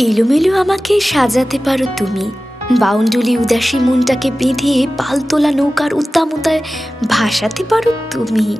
এলোমেলো আমাকে সাজাতে পারো তুমি। বাউন্ডুলি উদাসী মনটাকে বেঁধে পালতোলা নৌকার উত্তামুতায় ভাসাতে পারো তুমি।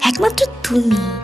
একমাত্র তুমি।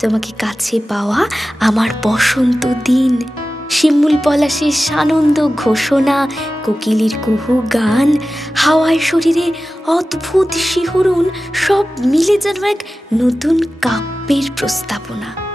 তোমাকে কাছে পাওয়া আমার বসন্ত দিন। শিমুল পলাশের সানন্দ ঘোষণা, কোকিলির কুহু গান, হাওয়ায় শরীরে অদ্ভুত শিহরণ, সব মিলে যেন এক নতুন কাব্যের প্রস্তাবনা।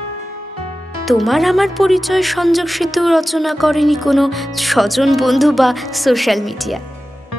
তোমার আমার পরিচয় সংযোগ সেতু রচনা করেনি কোনো স্বজন বন্ধু বা সোশ্যাল মিডিয়া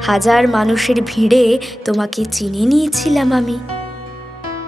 হাজার মানুষের ভিড়ে তোমাকে চিনে নিয়েছিলাম আমি।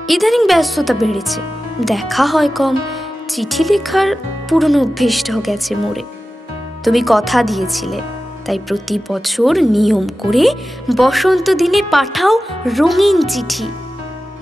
ইদানিং ব্যস্ততা বেড়েছে, দেখা হয় কম, চিঠি লেখার পুরনো অভ্যেসটাও গেছে মোড়ে। তুমি কথা দিয়েছিলে, তাই প্রতি বছর নিয়ম করে বসন্ত দিনে পাঠাও রঙিন চিঠি।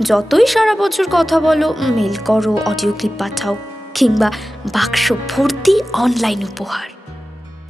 যতই সারা বছর কথা বলো, মেল করো অডিও ক্লিপ পাঠাও। কিংবা বাক্স ভর্তি অনলাইন উপহার।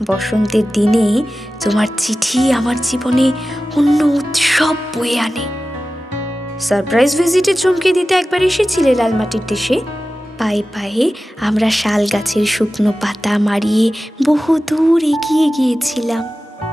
বসন্তের দিনে তোমার চিঠি আমার জীবনে অন্য উৎসব বয়ে আনে। সারপ্রাইজ ভিজিটে চমকে দিতে একবার এসেছিলে লালমাটির দেশে। পায়ে পায়ে আমরা শাল গাছের শুকনো পাতা মারিয়ে বহু দূর এগিয়ে গিয়েছিলাম।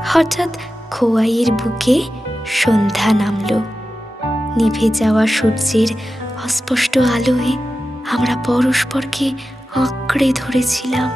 হঠাৎ খোয়াইয়ের বুকে সন্ধ্যা নামল। নিভে যাওয়া সূর্যের অস্পষ্ট আলোয় আমরা পরস্পরকে আঁকড়ে ধরেছিলাম।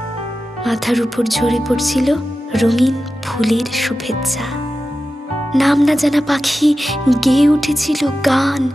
মাথার উপর ঝরে পড়ছিল রঙিন ফুলের শুভেচ্ছা। নাম না জানা পাখি গেয়ে উঠেছিল গান।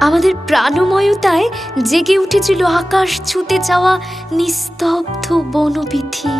আমাদের প্রাণময়তায় জেগে উঠেছিল আকাশ ছুতে যাওয়া নিস্তব্ধ বনবিথি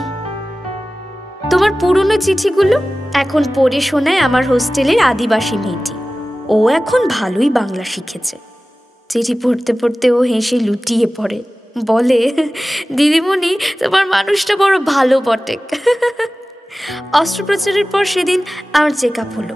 তোমার পুরনো চিঠিগুলো এখন পড়ে শোনায় আমার হোস্টেলের আদিবাসী মেয়েটি। ও এখন ভালোই বাংলা শিখেছে। চিঠি পড়তে পড়তে ও হেসে লুটিয়ে পড়ে। বলে, দিদিমণি, তোমার মানুষটা বড় ভালো বটে। অস্ত্রোপচারের পর সেদিন আমার চেক আপ হলো।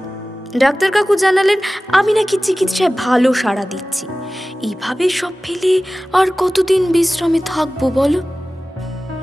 ডাক্তার কাকু জানালেন, আমি নাকি চিকিৎসায় ভালো সাড়া দিচ্ছি। এইভাবে সব ফেলে আর কতদিন বিশ্রামে থাকব বলো?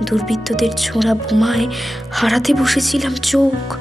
দুর্বৃত্তদের ছোড়া বোমায় হারাতে বসেছিলাম চোখ।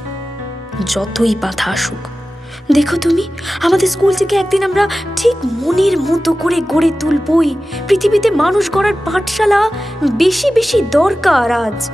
যতই বাধা আসুক দেখো তুমি, আমাদের স্কুল থেকে একদিন আমরা ঠিক মনের মতো করে গড়ে তুলবই। পৃথিবীতে মানুষ গড়ার পাঠশালা বেশি বেশি দরকার আজ।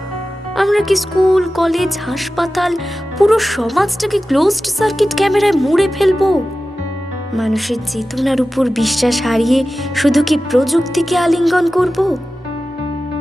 আমরা কি স্কুল, কলেজ, হাসপাতাল, পুরো সমাজটাকে ক্লোজড সার্কিট ক্যামেরায় মুড়ে ফেলব? মানুষের চেতনার উপর বিশ্বাস হারিয়ে শুধু কি প্রযুক্তিকে আলিঙ্গন করব?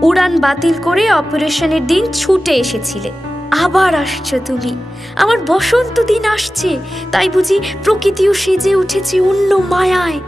উড়ান বাতিল করে অপারেশনের দিন ছুটে এসেছিলে। আবার আসছো তুমি। আমার বসন্ত দিন আসছে, তাই বুঝি প্রকৃতিও সেজে উঠেছে অন্য মায়ায়।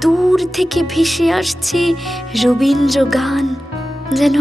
দূর থেকে ভেসে আসছে রবীন্দ্র গান, যেন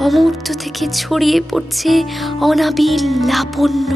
অমূর্ত থেকে ছড়িয়ে পড়ছে অনাবিল লাবণ্য।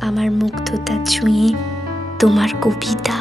আমার মুগ্ধতা ছুঁয়ে তোমার কবিতা,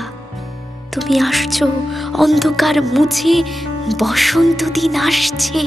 তুমি আসছো অন্ধকার মুছে, বসন্ত দিন আসছে।